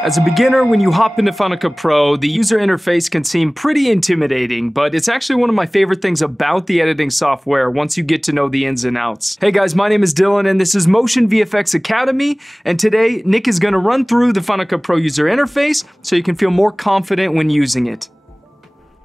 As a beginner, when you hop into Final Cut Pro, the user interface can seem pretty intimidating, but it's actually one of my favorite things about the editing software once you get to know the ins and outs. Hey guys, my name is Dylan and this is Motion VFX Academy, and today Nick is going to run through the Final Cut Pro user interface so you can feel more confident when using it.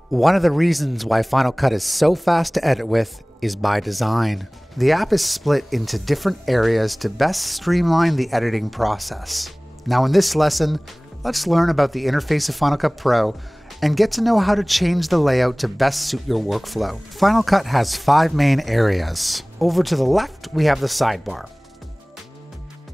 One of the reasons why Final Cut is so fast to edit with is by design. The app is split into different areas to best streamline the editing process. Now in this lesson, let's learn about the interface of Final Cut Pro and get to know how to change the layout to best suit your workflow. Final Cut has five main areas. Over to the left, we have the sidebar,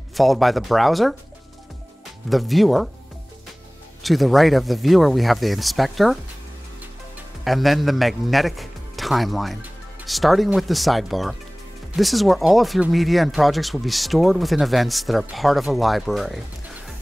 followed by the browser, the viewer. To the right of the viewer, we have the inspector, and then the magnetic timeline. Starting with the sidebar, this is where all of your media and projects will be stored within events that are part of a library.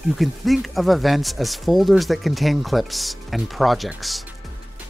You can think of events as folders that contain clips and projects.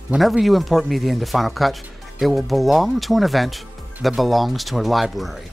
Whenever you import media into Final Cut, it will belong to an event that belongs to a library.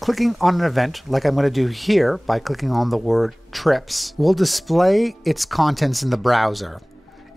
Clicking on an event, like I'm going to do here by clicking on the word trips, will display its contents in the browser.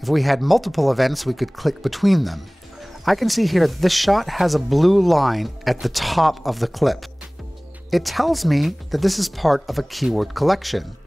If we had multiple events, we could click between them. I can see here this shot has a blue line at the top of the clip. It tells me that this is part of a keyword collection.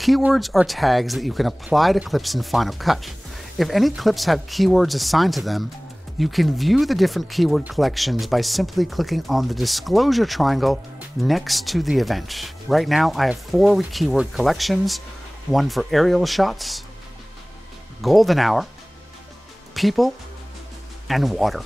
Keywords are tags that you can apply to clips in Final Cut. If any clips have keywords assigned to them, you can view the different keyword collections by simply clicking on the disclosure triangle next to the event. Right now I have four keyword collections, one for aerial shots, golden hour, people, and water.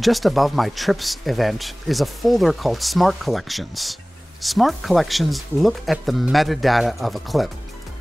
Just above my trips event is a folder called Smart Collections. Smart Collections look at the metadata of a clip.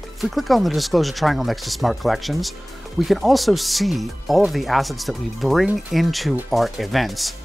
If we click on the disclosure triangle next to Smart Collections, we can also see all of the assets that we bring into our events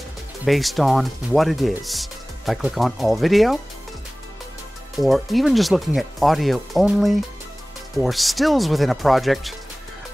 based on what it is. If I click on All Video, or even just looking at audio only, or stills within a project,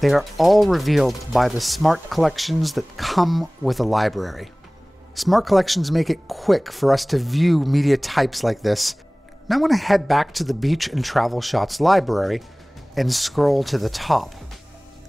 they are all revealed by the smart collections that come with a library. Smart collections make it quick for us to view media types like this. Now I want to head back to the beach and travel shots library and scroll to the top.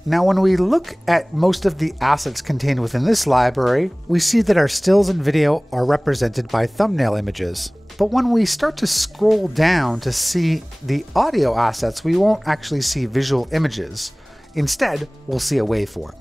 Now when we look at most of the assets contained within this library, we see that our stills and video are represented by thumbnail images. But when we start to scroll down to see the audio assets, we won't actually see visual images. Instead, we'll see a waveform.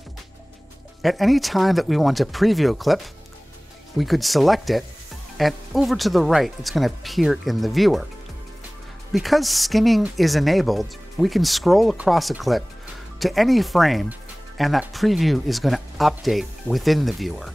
At any time that we want to preview a clip, we could select it, and over to the right, it's going to appear in the viewer. Because skimming is enabled, we can scroll across a clip to any frame, and that preview is going to update within the viewer.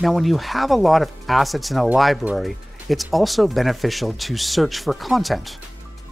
Now, when you have a lot of assets in a library, it's also beneficial to search for content.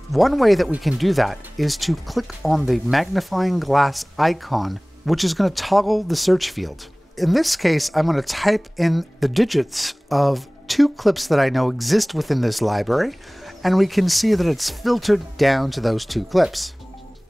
One way that we can do that is to click on the magnifying glass icon, which is going to toggle the search field. In this case, I'm going to type in the digits of two clips that I know exist within this library, and we can see that it's filtered down to those two clips.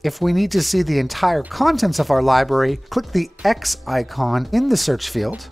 If we need to see the entire contents of our library, click the X icon in the search field,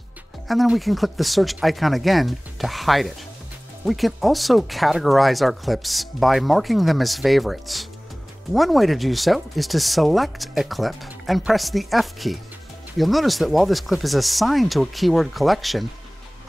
and then we can click the search icon again to hide it. We can also categorize our clips by marking them as favorites. One way to do so is to select a clip and press the F key. You'll notice that while this clip is assigned to a keyword collection,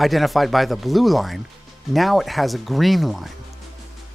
identified by the blue line, now it has a green line.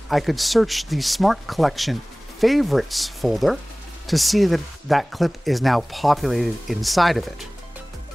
I could search the Smart Collection Favorites folder to see that that clip is now populated inside of it.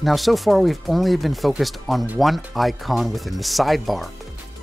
Now so far we've only been focused on one icon within the sidebar,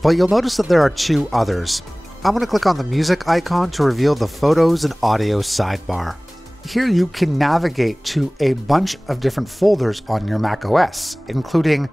but you'll notice that there are two others. I'm going to click on the music icon to reveal the photos and audio sidebar. Here you can navigate to a bunch of different folders on your Mac OS, including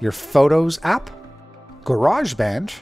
your Photos app, GarageBand.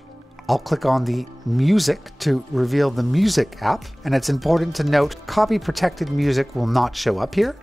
I'll click on the Music to reveal the Music app, and it's important to note copy protected music will not show up here.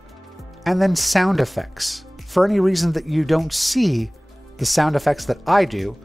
And then Sound Effects. For any reason that you don't see the sound effects that I do,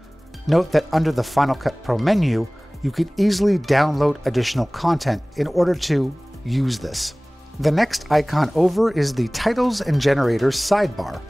note that under the Final Cut Pro menu, you can easily download additional content in order to use this. The next icon over is the Titles and Generators sidebar.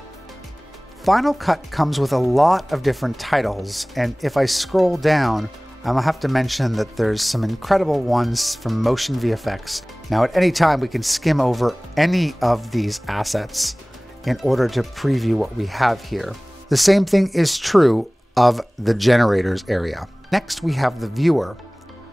Final Cut comes with a lot of different titles, and if I scroll down, I'll have to mention that there's some incredible ones from Motion VFX. Now, at any time, we can skim over any of these assets in order to preview what we have here. The same thing is true of the generators area. Next, we have the viewer.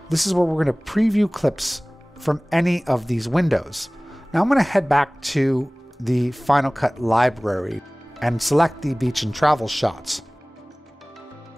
This is where we're going to preview clips from any of these windows. Now I'm going to head back to the Final Cut library and select the beach and travel shots.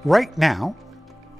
Right now,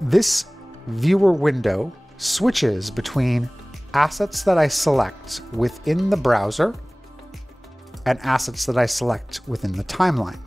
this viewer window switches between assets that I select within the browser and assets that I select within the timeline.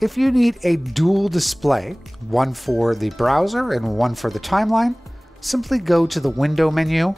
If you need a dual display, one for the browser and one for the timeline, simply go to the Window menu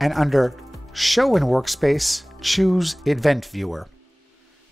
and under Show in Workspace, choose Event Viewer.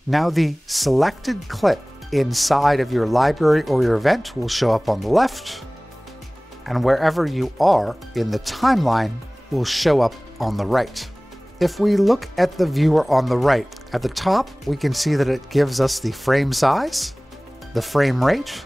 Now the selected clip inside of your library or your event will show up on the left, and wherever you are in the timeline will show up on the right. If we look at the viewer on the right, at the top we can see that it gives us the frame size, the frame rate,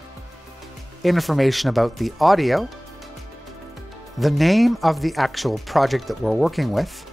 information about the audio, the name of the actual project that we're working with,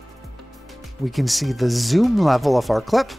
we can see the zoom level of our clip,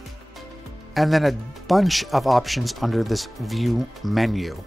and then a bunch of options under this view menu.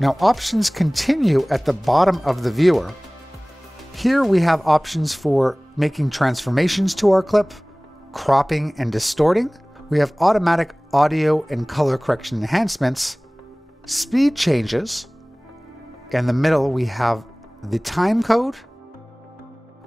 Now options continue at the bottom of the viewer. Here we have options for making transformations to our clip, cropping and distorting, we have automatic audio and color correction enhancements, speed changes. In the middle, we have the time code.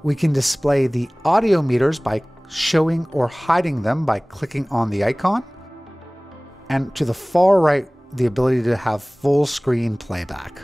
We can display the audio meters by showing or hiding them by clicking on the icon. And to the far right, the ability to have full screen playback.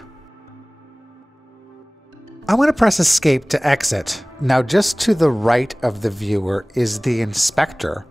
I want to press escape to exit. Now just to the right of the viewer is the inspector,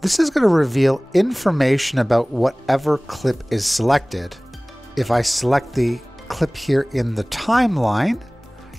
this is going to reveal information about whatever clip is selected. If I select the clip here in the timeline,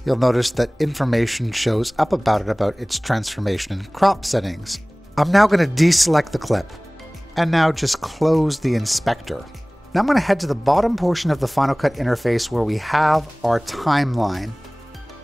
you'll notice that information shows up about it, about its transformation and crop settings. I'm now going to deselect the clip and now just close the inspector. Now I'm going to head to the bottom portion of the Final Cut interface where we have our timeline.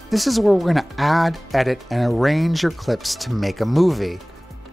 This is where we're going to add, edit, and arrange your clips to make a movie.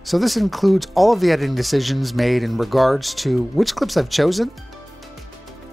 So this includes all of the editing decisions made in regards to which clips I've chosen,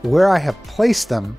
where I have placed them,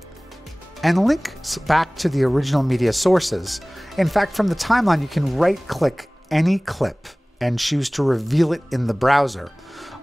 and links back to the original media sources. In fact, from the timeline, you can right click any clip and choose to reveal it in the browser.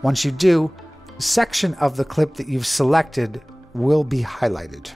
Once you do, section of the clip that you've selected will be highlighted.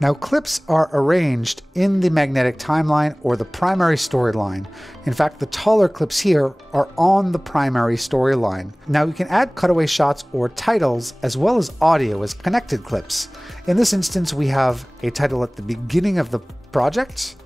Now, clips are arranged in the magnetic timeline or the primary storyline. In fact, the taller clips here are on the primary storyline. Now, you can add cutaway shots or titles as well as audio as connected clips. In this instance, we have a title at the beginning of the project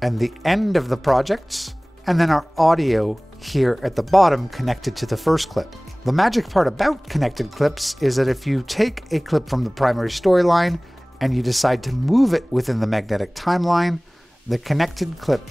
and the end of the project, and then our audio here at the bottom connected to the first clip. The magic part about connected clips is that if you take a clip from the primary storyline and you decide to move it within the magnetic timeline, the connected clip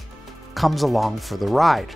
comes along for the ride.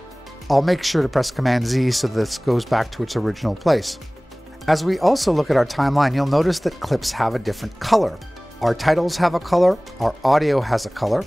I'll make sure to press Command Z so this goes back to its original place. As we also look at our timeline, you'll notice that clips have a different color. Our titles have a color, our audio has a color,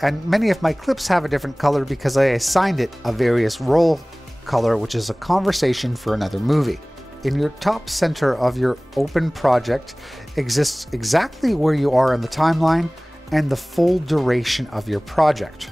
and many of my clips have a different color because I assigned it a various role color, which is a conversation for another movie in your top center of your open project exists exactly where you are in the timeline and the full duration of your project.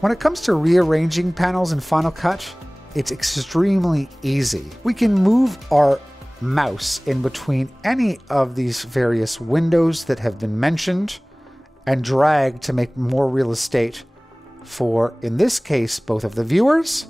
When it comes to rearranging panels in Final Cut, it's extremely easy. We can move our mouse in between any of these various windows that have been mentioned and drag to make more real estate for, in this case, both of the viewers,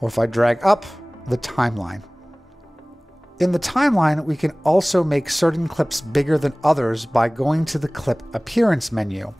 or if I drag up, the timeline. In the timeline, we can also make certain clips bigger than others by going to the Clip Appearance menu.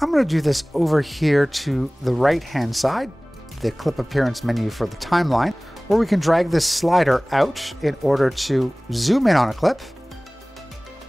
I'm going to do this over here to the right hand side, the Clip Appearance menu for the timeline, where we can drag this slider out in order to zoom in on a clip.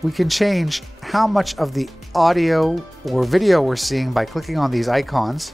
We can change how much of the audio or video we're seeing by clicking on these icons,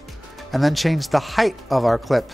and then change the height of our clip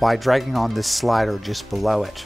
by dragging on this slider just below it.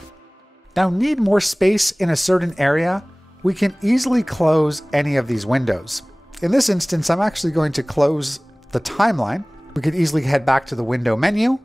Now need more space in a certain area? We can easily close any of these windows. In this instance, I'm actually going to close the timeline. We could easily head back to the window menu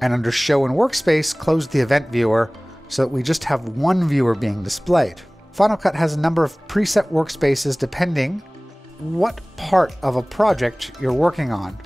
and under show and workspace, close the event viewer so that we just have one viewer being displayed. Final Cut has a number of preset workspaces depending what part of a project you're working on.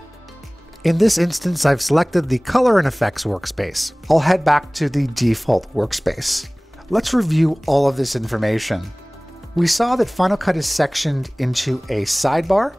In this instance, I've selected the Color and Effects workspace. I'll head back to the default workspace. Let's review all of this information. We saw that Final Cut is sectioned into a sidebar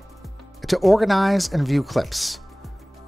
to organize and view clips.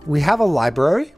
We have a library,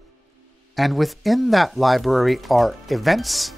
and within that library are events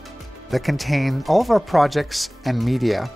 that contain all of our projects and media.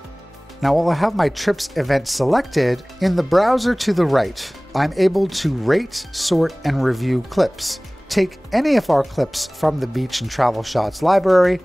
Now while I have my trips event selected, in the browser to the right, I'm able to rate, sort, and review clips. Take any of our clips from the beach and travel shots library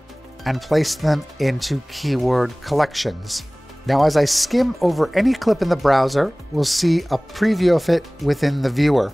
and place them into keyword collections. Now as I skim over any clip in the browser, we'll see a preview of it within the viewer.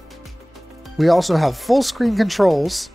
We also have full screen controls,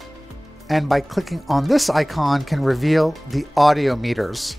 and by clicking on this icon can reveal the audio meters.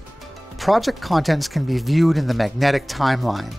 Project contents can be viewed in the magnetic timeline.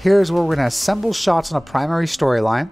Here's where we're going to assemble shots on a primary storyline.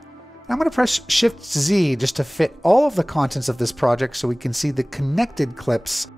I'm going to press Shift Z just to fit all of the contents of this project so we can see the connected clips.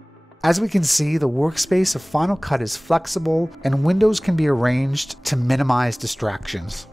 As we can see, the workspace of Final Cut is flexible and windows can be arranged to minimize distractions.